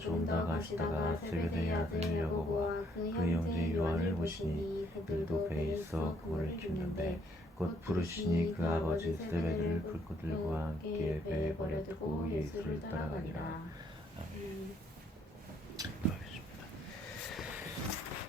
좀더 가시다가 세베대의 아들 야고보와 그 형제 요한을 보시니 그들도 배에 있어 그물을 깁는데 곧 부르시니 그 아버지 세베드를 불꽃들과 함께 배에 버려두고 예수를 따라가니라.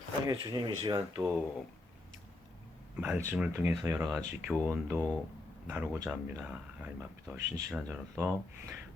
사랑의 주님 이 시간 또 말씀을 통해서 여러 가지 교훈도 나누고자 합니다. 하나님 앞에 더 신실한 자로서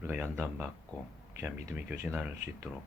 우리가 연단받고 귀한 믿음의 교제 나눌 수 있도록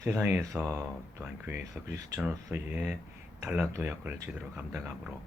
세상에서 또한 교회에서 그리스도로서의 달란트 역할을 제대로 감당함으로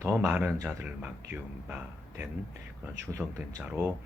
더 많은 자들을 맡기움 바된 그런 충성된 자로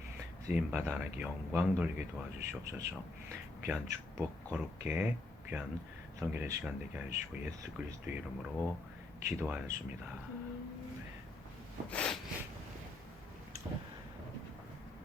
쓰임 받아 하나님께 영광 돌리게 도와주시옵소서. 귀한 축복 거룩게 귀한 성결의 시간 되게 하시고 예수 그리스도의 이름으로 기도하였습니다.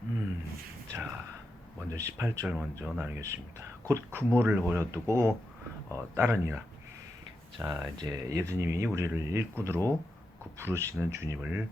음, 자, 먼저 18절 먼저 나누겠습니다. 곧 그모를 버려두고 어, 이나 자, 이제 예수님이 우리를 일꾼으로 그 부르시는 주님을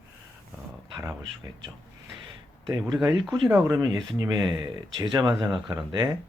어, 바라볼 수가 있죠. 네, 우리가 일꾼이라 그러면 예수님의 제자만 생각하는데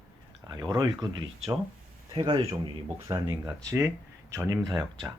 아, 여러 일꾼들이 있죠. 세 가지 종류, 이 목사님 같이 전임 사역자,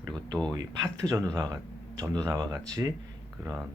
그리고 또이 파트 전도사와 전도사와 같이 그런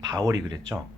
바울이 그랬죠.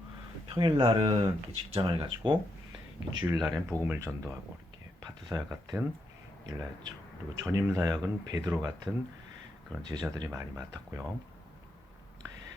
평일날은 이렇게 직장을 가지고 주일날엔 복음을 전도하고 이렇게 파트 사역 같은 일을 했죠. 그리고 전임 사역은 베드로 같은 그런 제자들이 많이 맡았고요.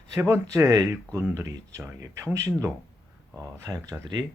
세 번째 일꾼들이 있죠. 이게 평신도 어, 사역자들이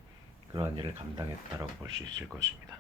그러한 일을 감당했다라고 볼 수 있을 것입니다.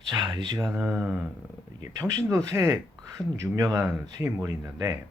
자, 이 시간은 이게 평신도 새큰 유명한 새 인물이 있는데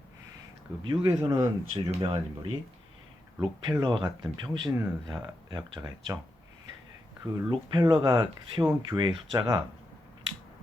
그 미국에서는 제일 유명한 인물이 록펠러와 같은 평신 사역자가 있죠. 그 록펠러가 세운 교회의 숫자가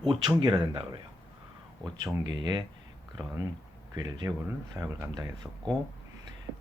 5천 개나 된다 그래요. 5천 개의 그런 교회를 세우는 사역을 감당했었고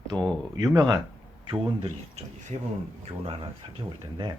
또 유명한 교훈들이 있죠. 이 세 분 교훈을 하나 살펴볼 텐데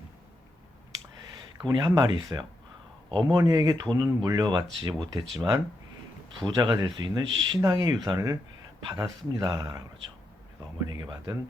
그분이 한 말이 있어요. 어머니에게 돈은 물려받지 못했지만 부자가 될 수 있는 신앙의 유산을 받았습니다라고 그러죠. 어머니에게 받은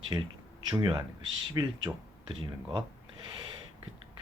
제일 중요한 그 11조 드리는 것.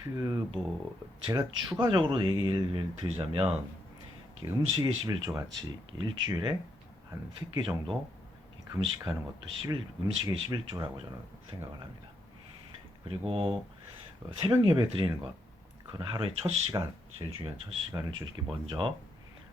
그뭐 제가 추가적으로 얘기를 드리자면 음식의 11조 같이 일주일에 한세끼 정도 금식하는 것도 11, 음식의 11조라고 저는 생각을 합니다. 그리고 어, 새벽 예배 드리는 것, 그건 하루의 첫 시간, 제일 중요한 첫 시간을 주님께 먼저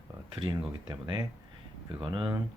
어, 드리는 거기 때문에 그거는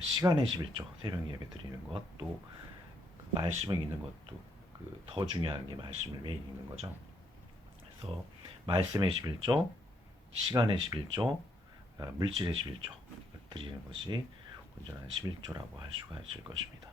시간의 11조, 새벽 예배 드리는 것, 또 그 말씀을 읽는 것도 그 더 중요한 게 말씀을 매일 읽는 거죠. 그래서 말씀의 11조, 시간의 11조, 어, 물질의 11조 드리는 것이 온전한 11조라고 할 수가 있을 것입니다.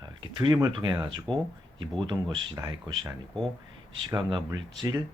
아, 이렇게 드림을 통해 가지고 이 모든 것이 나의 것이 아니고 시간과 물질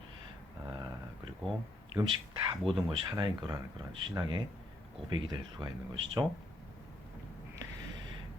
아, 그리고 음식 다 모든 것이 하나인 거라는 그런 신앙의 고백이 될 수가 있는 것이죠.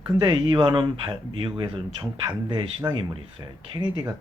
근데 이와는 바- 미국에서 좀 정반대의 신앙 인물이 있어요. 케네디가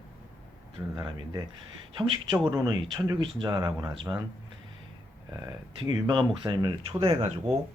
그런 사람인데 형식적으로는 이 천주교 신자라고는 하지만 에, 되게 유명한 목사님을 초대해 가지고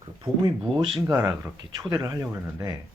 그 복음이 무엇인가라 그렇게 초대를 하려고 그랬는데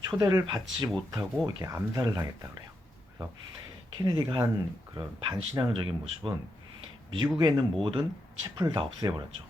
초대를 받지 못하고 이렇게 암살을 당했다 그래요. 그래서 케네디가 한 그런 반신앙적인 모습은 미국에 있는 모든 채플을 다 없애버렸죠.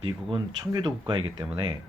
미국은 청교도 국가이기 때문에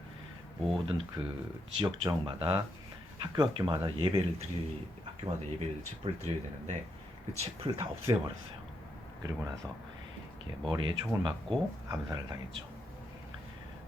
모든 그 지역정마다 학교 학교마다 예배를 드리 학교마다 예배를 채플을 드려야 되는데 그 채플을 다 없애버렸어요. 그리고 나서 머리에 총을 맞고 암살을 당했죠.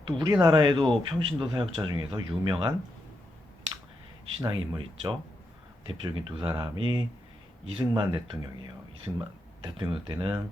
또 우리나라에도 평신도 사역자 중에서 유명한 신앙 인물이 있죠. 대표적인 두 사람이 이승만 대통령이에요. 이승만 대통령 때는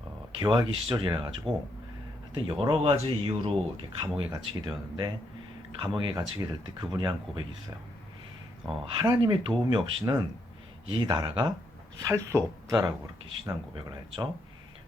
어, 개화기 시절이라 가지고 하여튼 여러 가지 이유로 감옥에 갇히게 되었는데 감옥에 갇히게 될 때 그분이 한 고백이 있어요. 어, 하나님의 도움이 없이는 이 나라가 살 수 없다라고 그렇게 신앙 고백을 했죠.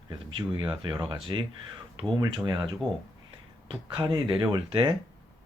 그래서 미국에 가서 여러 가지 도움을 청해 가지고 북한이 내려올 때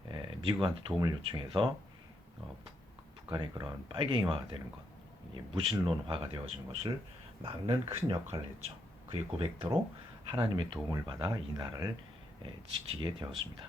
에, 미국한테 도움을 요청해서 어, 북, 북한의 그런 빨갱이화가 되는 것, 무신론화가 되어지는 것을 막는 큰 역할을 했죠. 그의 고백대로 하나님의 도움을 받아 이 나라를 에, 지키게 되었습니다.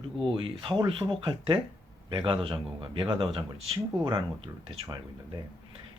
그리고 이 서울을 수복할 때 메가더 장군과 메가더 장군이 친구라는 것들을 대충 알고 있는데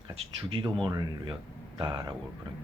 같이 주기도문을 외웠다라고 그런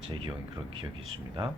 제 기억에 그런 기억이 있습니다.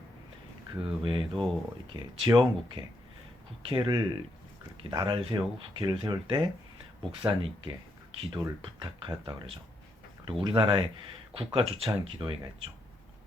그 외에도 이렇게 제원국회, 국회를 그렇게 나라를 세우고 국회를 세울 때 목사님께 그 기도를 부탁하였다 그러죠. 그리고 우리나라에 국가 주찬 기도회가 있죠.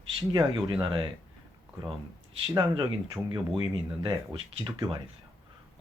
신기하게 우리나라에 그런 신앙적인 종교 모임이 있는데 오직 기독교만 있어요.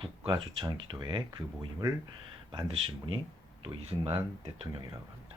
국가 주찬 기도회 그 모임을 만드신 분이 또 이승만 대통령이라고 합니다.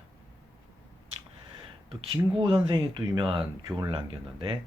또 김구 선생이 또 유명한 교훈을 남겼는데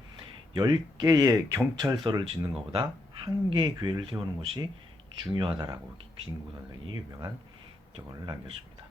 10개의 경찰서를 짓는 것보다 한 개의 교회를 세우는 것이 중요하다라고 김구 선생이 유명한 교훈을 남겼습니다.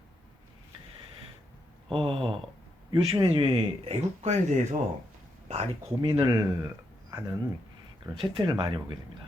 어, 요즘에 애국가에 대해서 많이 고민을 하는 그런 세태를 많이 보게 됩니다.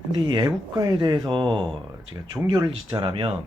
근데 이 애국가에 대해서 제가 종교를 짓자라면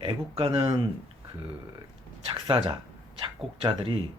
애국가는 그 작사자, 작곡자들이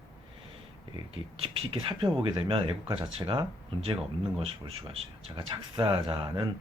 이렇게 깊이 있게 살펴보게 되면 애국가 자체가 문제가 없는 것을 볼 수가 있어요. 제가 작사자는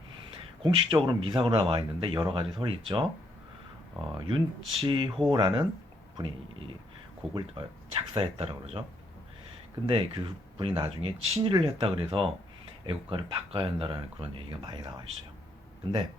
공식적으로 미상으로 나와 있는데 여러 가지 설이 있죠. 어, 윤치호라는 분이 이 곡을 어, 작사했다라고 그러죠. 근데 그 분이 나중에 친일을 했다 그래서 애국가를 바꿔야 한다라는 그런 얘기가 많이 나와 있어요. 근데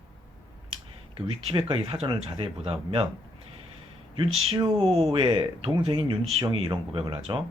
그 위키백과 이 사전을 자세히 보다 보면 윤치호의 동생인 윤치영이 이런 고백을 하죠.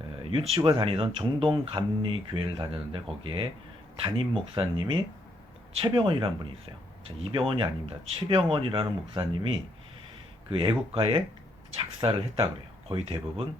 에, 윤치호가 다니던 정동 감리 교회를 다녔는데 거기에 담임 목사님이 최병원이라는 분이 있어요. 자, 이병원이 아닙니다. 최병원이라는 목사님이 그 애국가에 작사를 했다 그래요. 거의 대부분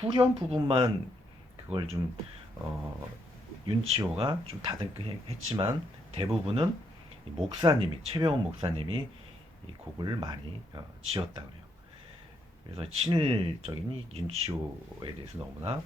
후렴 부분만 그걸 좀 어, 윤치호가 좀 다듬게 했지만 대부분은 이 목사님이 최병원 목사님이 이 곡을 많이 어, 지었다 그래요. 그래서 친일적인 이 윤치호에 대해서 너무나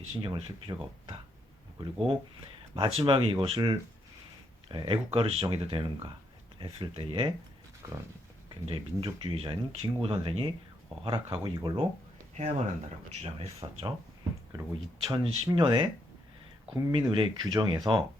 신경을 쓸 필요가 없다. 그리고 마지막에 이것을 에, 애국가로 지정해도 되는가 했을 때에 그런 굉장히 민족주의자인 김구 선생이 어, 허락하고 이걸로 해야만 한다라고 주장을 했었죠. 그리고 2010년에 국민의례 규정에서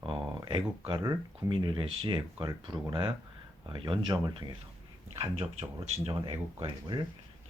어, 애국가를 국민의례 시 애국가를 부르거나 어, 연주함을 통해서 간접적으로 진정한 애국가임을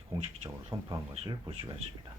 공식적으로 선포한 것을 볼 수가 있습니다.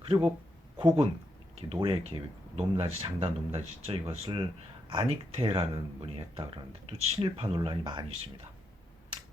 그리고 곡은 이렇게 노래 이렇게 높낮이 장단 높낮이 진짜 이것을 안익태라는 분이 했다 그러는데 또 친일파 논란이 많이 있습니다.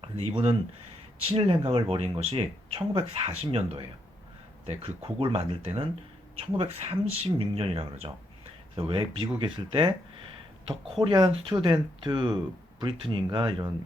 근데 이분은 친일 행각을 벌인 것이 1940년도예요. 근데 그 곡을 만들 때는 1936년이라 그러죠. 그래서 왜 미국에 있을 때 더 코리안 스튜던트 브리튼인가 이런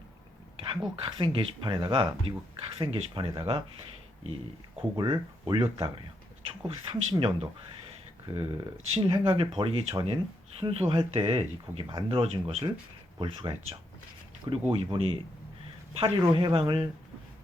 한국 학생 게시판에다가 미국 학생 게시판에다가 이 곡을 올렸다 그래요. 1930년도 그 친일 행각을 벌이기 전인 순수할 때 이 곡이 만들어진 것을 볼 수가 있죠. 그리고 이분이 8.15 해방을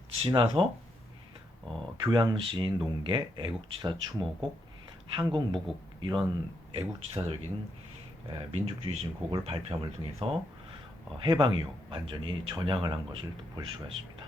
지나서 어, 교양시인 농계, 애국지사 추모곡, 한국 무국 이런 애국지사적인 에, 민족주의적인 곡을 발표함을 통해서 어, 해방 이후 완전히 전향을 한 것을 또 볼 수가 있습니다.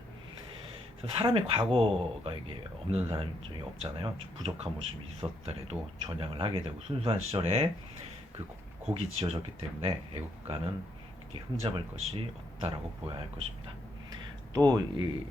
사람의 과거가 이게 없는 사람이 없잖아요. 좀 부족한 모습이 있었더라도 전향을 하게 되고 순수한 시절에 그 곡- 곡이 지어졌기 때문에 애국가는 이렇게 흠잡을 것이 없다라고 보아야 할 것입니다. 또 이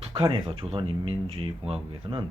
북한에서 조선인민주의공화국에서는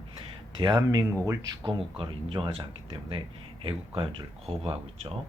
대한민국을 주권국가로 인정하지 않기 때문에 애국가 연주를 거부하고 있죠.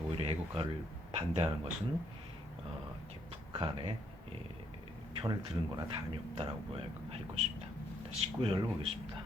오히려 애국가를 반대하는 것은 어, 북한의 이 편을 드는 거나 다름이 없다라고 할 것입니다. 19절을 보겠습니다.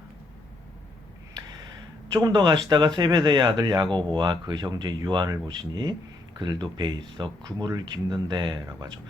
조금 더 가시다가 세베대의 아들 야고보와 그 형제 요한을 보시니 그들도 배에 있어 그물을 깁는데라고 하죠.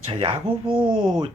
자, 야고보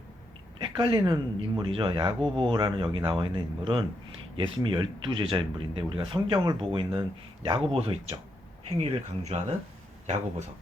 헷갈리는 인물이죠. 야고보라는 여기 나와 있는 인물은 예수님이 열두 제자 인물인데 우리가 성경을 보고 있는 야고보서 있죠. 행위를 강조하는 야고보서.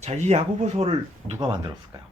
자, 이 야고보서를 누가 만들었을까요?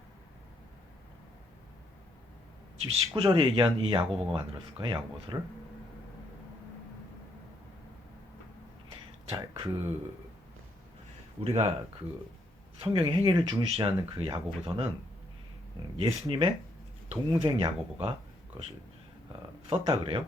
지금 19절에 얘기한 이 야고보가 만들었을까요? 야고보서를? 자, 그 우리가 그 성경의 행위를 중시하는 그 야고보서는 음, 예수님의 동생 야고보가 그것을 어, 썼다 그래요.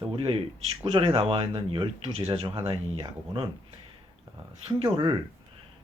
우리가 19절에 나와 있는 열두 제자 중 하나인 이 야고보는 어, 순교를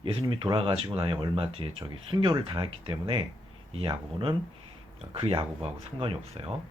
예수님이 돌아가시고 나니 얼마 뒤에 저기 순교를 당했기 때문에 이 야고보는 그 야고보하고 상관이 없어요.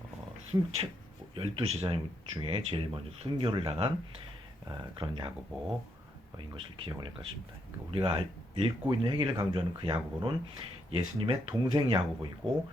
어, 순, 책, 열두 제자님 중에 제일 먼저 순교를 당한 아, 그런 야고보인 것을 기억을 할 것입니다. 그러니까 우리가 알- 읽고 있는 행위를 강조하는 그 야고보는 예수님의 동생 야고보이고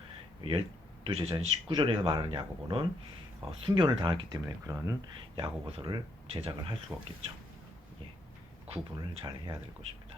열두 제자인 19절에서 말하는 야고보는 어, 순교를 당했기 때문에 그런 야고보서를 제작을 할 수가 없겠죠. 예, 구분을 잘 해야 될 것입니다.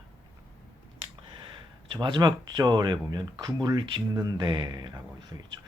저 마지막 절에 보면 그물을 깁는데라고 써 있죠.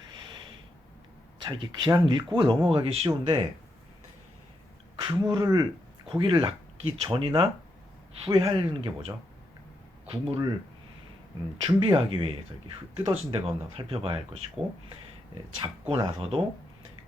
자 이게 그냥 읽고 넘어가기 쉬운데 그물을 고기를 낚기 전이나 후에 하는 게 뭐죠? 그물을 음, 준비하기 위해서 이렇게 흙- 뜯어진 데가 없나 살펴봐야 할 것이고 예, 잡고 나서도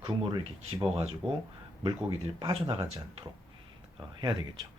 그물을 이렇게 집어가지고 물고기들이 빠져나가지 않도록 어, 해야 되겠죠.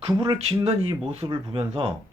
그물을 깁는 이 모습을 보면서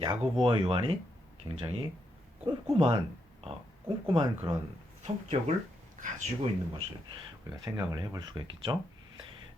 야고보와 요한이 굉장히 꼼꼼한 어, 꼼꼼한 그런 성격을 가지고 있는 것을 우리가 생각을 해볼 수가 있겠죠.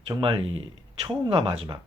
정말 이 처음과 마지막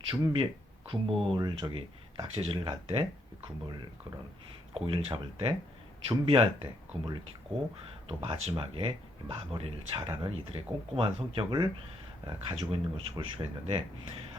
준비 그물 저기 낚시질을 갈 때 그물 그런 고기를 잡을 때 준비할 때 그물을 깃고 또 마지막에 마무리를 잘하는 이들의 꼼꼼한 성격을 어, 가지고 있는 것을 볼 수가 있는데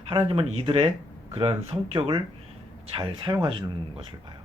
하나님은 이들의 그러한 성격을 잘 사용하시는 것을 봐요.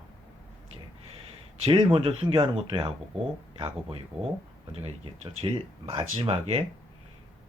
제일 먼저 순교하는 것도 야고보고 야고보이고 언젠가 얘기했죠. 제일 마지막에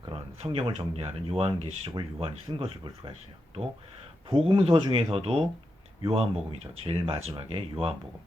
그런 성경을 정리하는 요한계시록을 요한이 쓴 것을 볼 수가 있어요. 또 복음서 중에서도 요한복음이죠. 제일 마지막에 요한복음.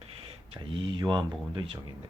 자, 이 요한복음도 이 저기 있는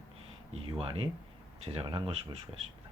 이 요한이 제작을 한 것을 볼 수가 있습니다.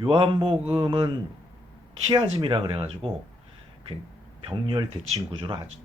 요한복음은 키아즘이라 그래가지고 그 병렬 대칭 구조로 아주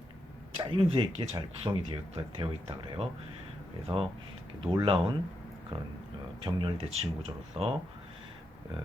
짜임새 있게 잘 구성이 되어, 되어 있다 그래요. 그래서 놀라운 그런 어, 병렬 대칭 구조로서 어,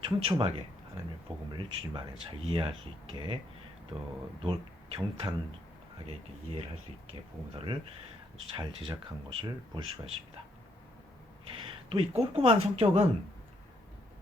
촘촘하게 하나님의 복음을 주님 안에 잘 이해할 수 있게 또 놀, 경탄 하게 이렇게 이해를 할 수 있게 복음서를 잘 제작한 것을 볼 수가 있습니다. 또 이 꼼꼼한 성격은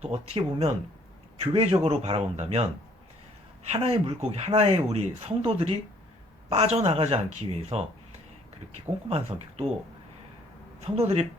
또 어떻게 보면 교회적으로 바라본다면 하나의 물고기, 하나의 우리 성도들이 빠져나가지 않기 위해서 그렇게 꼼꼼한 성격 또 성도들이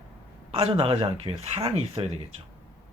빠져나가지 않기 위해 사랑이 있어야 되겠죠.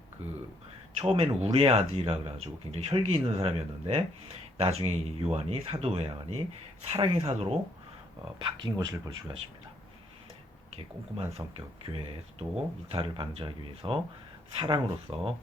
그 처음에는 우리의 아들이라 그래가지고 굉장히 혈기 있는 사람이었는데 나중에 이 요한이 사도 요한이 사랑의 사도로 어, 바뀐 것을 볼 수가 있습니다. 이렇게 꼼꼼한 성격 교회에서 또 이탈을 방지하기 위해서 사랑으로서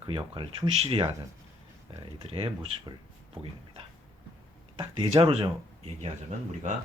그 역할을 충실히 하는 에, 이들의 모습을 보게 됩니다. 딱 네 자로 좀 얘기하자면 우리가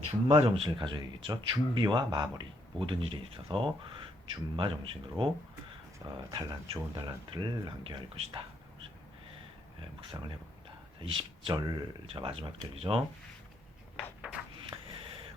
준마 정신을 가져야 되겠죠. 준비와 마무리 모든 일에 있어서 준마 정신으로 어, 달란 좋은 달란트를 남겨야 할 것이다. 예, 묵상을 해봅니다. 20절 자 마지막 절이죠.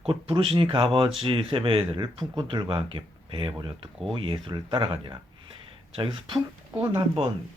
곧 부르시니 그 아버지 세베들을 품꾼들과 함께 배에 버려 뜯고 예수를 따라가니라. 자 여기서 품꾼 한번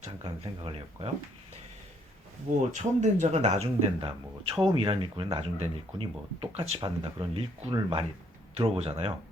잠깐 생각을 해볼까요? 뭐 처음 된 자가 나중 된다. 뭐 처음 일한 일꾼은 나중 된 일꾼이 뭐 똑같이 받는다. 그런 일꾼을 많이 들어보잖아요.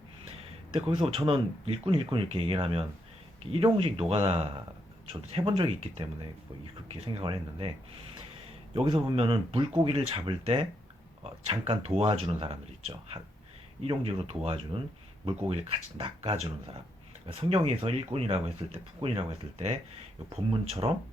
근데 거기서 저는 일꾼 일꾼 이렇게 얘기를 하면 일용직 노가다 저도 해본 적이 있기 때문에 뭐 그렇게 생각을 했는데 여기서 보면은 물고기를 잡을 때 어, 잠깐 도와주는 사람들 있죠. 한 일용직으로 도와주는 물고기를 같이 낚아주는 사람. 그러니까 성경에서 일꾼이라고 했을 때, 풋꾼이라고 했을 때이 본문처럼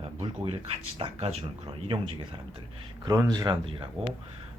아, 물고기를 같이 낚아주는 그런 일용직의 사람들 그런 사람들이라고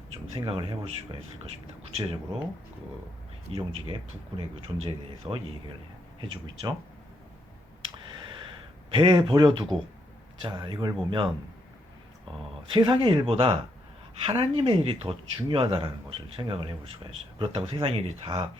좀 생각을 해볼 수가 있을 것입니다. 구체적으로 그 일용직의 북군의 그 존재에 대해서 얘기를 해- 해주고 있죠. 배에 버려두고 자 이걸 보면 어, 세상의 일보다 하나님의 일이 더 중요하다라는 것을 생각을 해볼 수가 있어요. 그렇다고 세상의 일이 다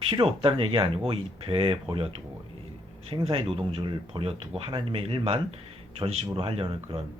필요 없다는 얘기 아니고 이 배에 버려두고 이 생사의 노동력을 버려두고 하나님의 일만 전심으로 하려는 그런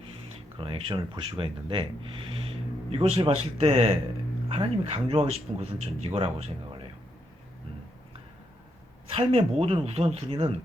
그런 액션을 볼 수가 있는데 이것을 봤을 때 하나님이 강조하고 싶은 것은 전 이거라고 생각을 해요. 음. 삶의 모든 우선순위는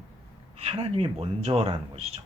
하나님이 먼저라는 것이죠.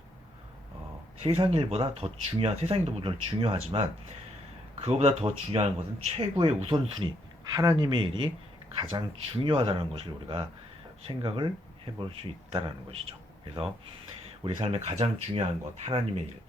어, 세상 일보다 더 중요한 세상 일도 물론 중요하지만 그거보다 더 중요한 것은 최고의 우선순위 하나님의 일이 가장 중요하다는 것을 우리가 생각을 해볼 수 있다라는 것이죠. 그래서 우리 삶의 가장 중요한 것 하나님의 일,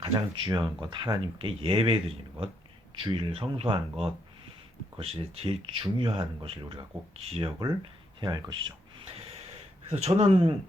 가장 중요한 것 하나님께 예배 드리는 것, 주일을 성수하는 것, 그것이 제일 중요한 것을 우리가 꼭 기억을 해야 할 것이죠. 그래서 저는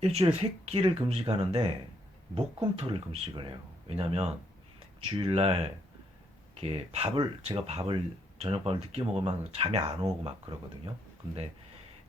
일주일에 세 끼를 금식하는데 목금토를 금식을 해요. 왜냐면 주일날 이렇게 밥을 제가 밥을 저녁밥을 늦게 먹으면 잠이 안 오고 막 그러거든요. 근데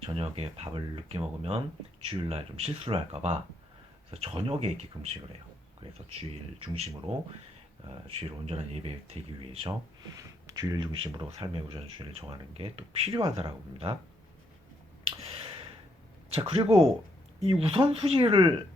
저녁에 밥을 늦게 먹으면 주일날 좀 실수를 할까봐 그래서 저녁에 이렇게 금식을 해요. 그래서 주일 중심으로 어, 주일 온전한 예배 되기 위해서 주일 중심으로 삶의 우선순위를 정하는 게 또 필요하다라고 봅니다. 자 그리고 이 우선순위를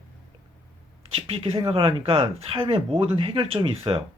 깊이 있게 생각을 하니까 삶의 모든 해결점이 있어요.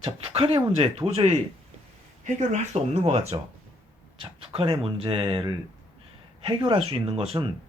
자 북한의 문제 도저히 해결을 할 수 없는 것 같죠? 자 북한의 문제를 해결할 수 있는 것은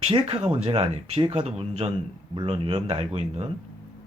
비핵화가 문제가 아니에요. 비핵화도 문전 물론 여러분들 알고 있는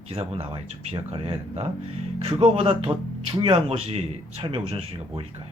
기사 보면 나와 있죠. 비핵화를 해야 된다. 그거보다 더 중요한 것이 삶의 우선순위가 뭐일까요?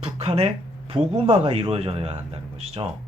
북한의 복음화가 이루어져야 한다는 것이죠.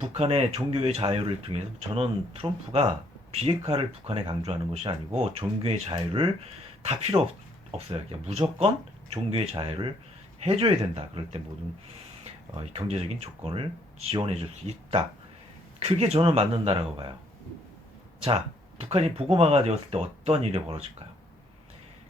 북한의 종교의 자유를 통해서 저는 트럼프가 비핵화를 북한에 강조하는 것이 아니고 종교의 자유를 다 필요 없, 없어요. 그냥 무조건 종교의 자유를 해줘야 된다. 그럴 때 모든 어, 경제적인 조건을 지원해 줄 수 있다. 그게 저는 맞는다라고 봐요. 자, 북한이 보고마가 되었을 때 어떤 일이 벌어질까요?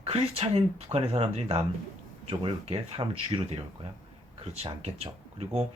크리스찬인 북한의 사람들이 남쪽을 이렇게 사람을 죽이러 데려올 거야? 그렇지 않겠죠. 그리고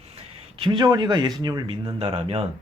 김정은이가 예수님을 믿는다라면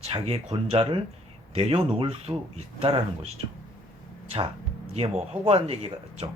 자기의 권좌를 내려놓을 수 있다라는 것이죠. 자, 이게 뭐 허구한 얘기 같죠?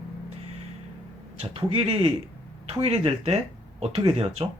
자, 독일이 통일이 될 때 어떻게 되었죠?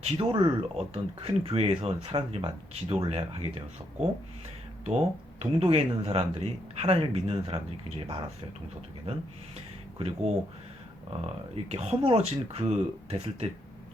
기도를 어떤 큰 교회에서 사람들이 많이 기도를 해- 하게 되었었고 또 동독에 있는 사람들이 하나님을 믿는 사람들이 굉장히 많았어요. 동서독에는 그리고 어, 이렇게 허물어진 그 됐을 때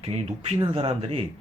굉장히 높이 있는 사람들이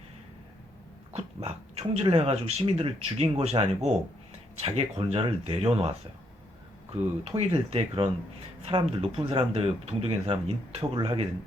굿- 막 총질을 해가지고 시민들을 죽인 것이 아니고 자기의 권좌를 내려놓았어요. 그 통일될 때 그런 사람들 높은 사람들 있는 사람 인터뷰를 하게 된,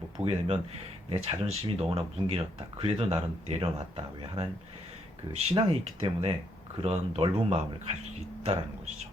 뭐 보게 되면 내 자존심이 너무나 뭉개졌다. 그래도 나는 내려놨다. 왜 하나님 그 신앙이 있기 때문에 그런 넓은 마음을 갈 수 있다라는 것이죠.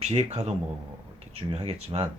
비핵화도 뭐 중요하겠지만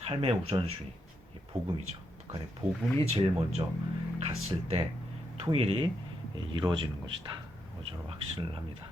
삶의 우선순위 이 복음이죠. 북한의 복음이 제일 먼저 갔을 때 통일이 이루어지는 것이다. 어, 저는 확신을 합니다.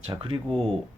자 그리고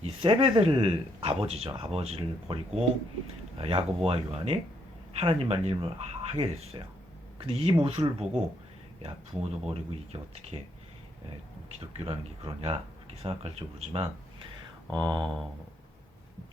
이 세베드를 아버지죠. 아버지를 버리고 아, 야고보와 요한이 하나님만 일을 하게 됐어요. 근데 이 모습을 보고 야 부모도 버리고 이게 어떻게 에, 기독교라는 게 그러냐 그렇게 생각할지 모르지만 어.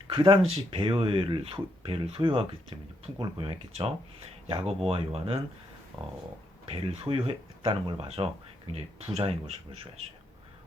그 당시 배를 소, 배를 소유하기 때문에 품꾼을 고용했겠죠. 야고보와 요한은 어, 배를 소유했다는 걸 봐서 굉장히 부자인 것을 볼 수가 있어요.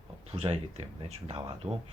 어, 부자이기 때문에 좀 나와도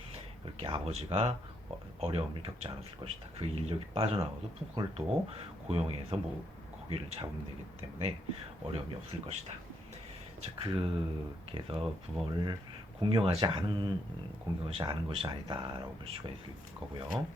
이렇게 아버지가 어, 어려움을 겪지 않았을 것이다. 그 인력이 빠져나와도 품꾼을 또 고용해서 뭐 고기를 잡으면 되기 때문에 어려움이 없을 것이다. 자, 해서 부모를 공경하지 않은 공경하지 않은 것이 아니다라고 볼 수가 있을 거고요.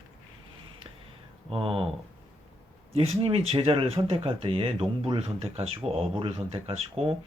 어, 예수님이 제자를 선택할 때에 농부를 선택하시고 어부를 선택하시고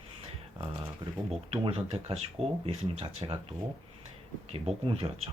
어, 그리고 목동을 선택하시고 예수님 자체가 또 이렇게 목공수였죠.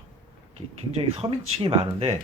굉장히 서민층이 많은데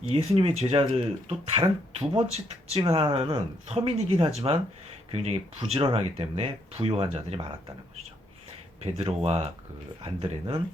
이 예수님의 제자들 또 다른 두 번째 특징 하나는 서민이긴 하지만 굉장히 부지런하기 때문에 부유한 자들이 많았다는 것이죠. 베드로와 그 안드레는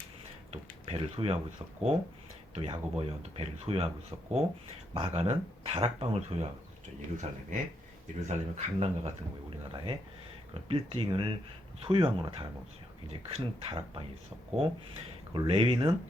또 배를 소유하고 있었고 또 야고보 요한도 배를 소유하고 있었고 마가는 다락방을 소유하고 있었죠. 예루살렘에 예루살렘은 강남과 같은 거에 우리나라에 그런 빌딩을 소유한 거나 다름없어요. 굉장히 큰 다락방이 있었고 그 레위는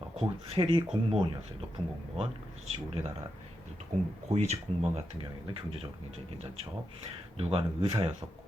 어, 고, 세리 공무원이었어요. 높은 공무원. 그렇지 우리나라 또 공- 고위직 공무원 같은 경우에는 경제적으로 굉장히 괜찮죠. 누가는 의사였었고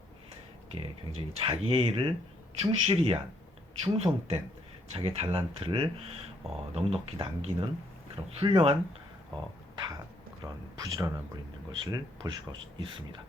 이게 굉장히 자기의 일을 충실히 한 충성된 자기의 달란트를 어, 넉넉히 남기는 그런 훌륭한 어, 다 그런 부지런한 있는 것을 볼 수가 없- 있습니다.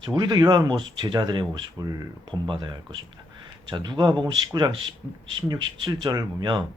자, 우리도 이러한 모습 제자들의 모습을 본받아야 할 것입니다. 자 누가복음 19장 10, 16, 17절을 보면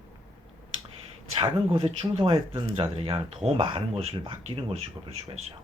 작은 것에 충성하였던 자들에게 더 많은 것을 맡기는 것을 볼 수가 있어요.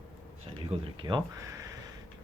자 읽어드릴게요.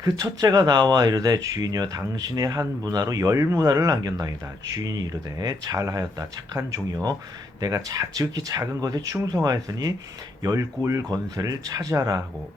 그 첫째가 나와 이르되 주인이여 당신의 한 문화로 열 문화를 남겼나이다. 주인이 이르되 잘하였다 착한 종이여 내가 자, 지극히 작은 것에 충성하였으니 열 골 건세를 차지하라 하고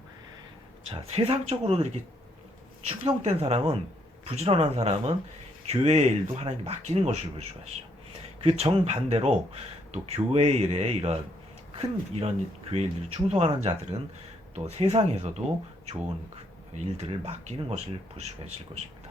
자 세상적으로도 이렇게 충성된 사람은 부지런한 사람은 교회의 일도 하나님께 맡기는 것을 볼 수가 있어요. 그 정반대로 또 교회 일에 이런 큰 이런 교회 일들을 충성하는 자들은 또 세상에서도 좋은 그 일들을 맡기는 것을 볼 수가 있을 것입니다.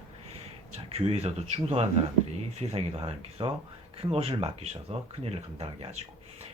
자, 교회에서도 충성한 사람들이 세상에도 하나님께서 큰 것을 맡기셔서 큰 일을 감당하게 하시고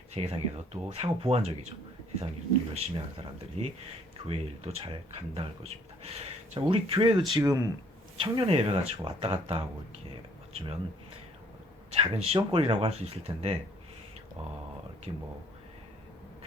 세상에서 또 상호 보완적이죠. 세상에서 또 열심히 하는 사람들이 교회 일도 잘 감당할 것입니다. 자, 우리 교회도 지금 청년의 예배가 지금 왔다 갔다 하고 이렇게 어쩌면 작은 시험거리라고 할 수 있을 텐데 어, 이렇게 뭐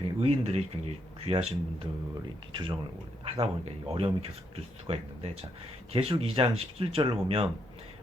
의인들이 굉장히 귀하신 분들이 조정을 하다 보니까 이 어려움이 계속될 수가 있는데 자 계속 2장 17절을 보면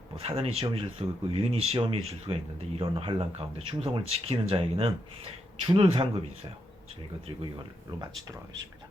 뭐 사단이 시험이 줄 수가 있고 의인이 시험이 줄 수가 있는데 이런 환란 가운데 충성을 지키는 자에게는 주는 상급이 있어요. 제가 읽어드리고 이걸로 마치도록 하겠습니다.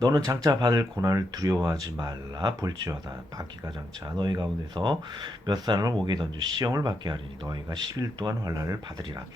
너는 장차 받을 고난을 두려워하지 말라 볼지어다 바퀴가 장차 너희 가운데서 몇 사람을 목에 던져 시험을 받게 하리니 너희가 10일 동안 환란을 받으리라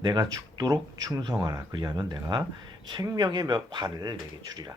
내가 죽도록 충성하라 그리하면 내가 생명의 몇 관을 내게 주리라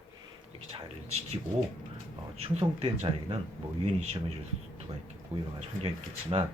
이렇게 잘 지키고 어, 충성된 자에게는 뭐 유인이 시험해 줄 수가 있겠고 여러 가지 환경이 있겠지만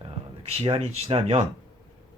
어, 기한이 지나면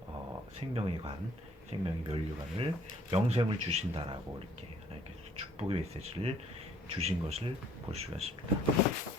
어, 생명의 관 생명의 멸류관을 영생을 주신다라고 이렇게 하나님께서 축복의 메시지를 주신 것을 볼 수가 있습니다.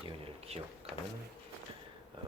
이 은혜를 기억하는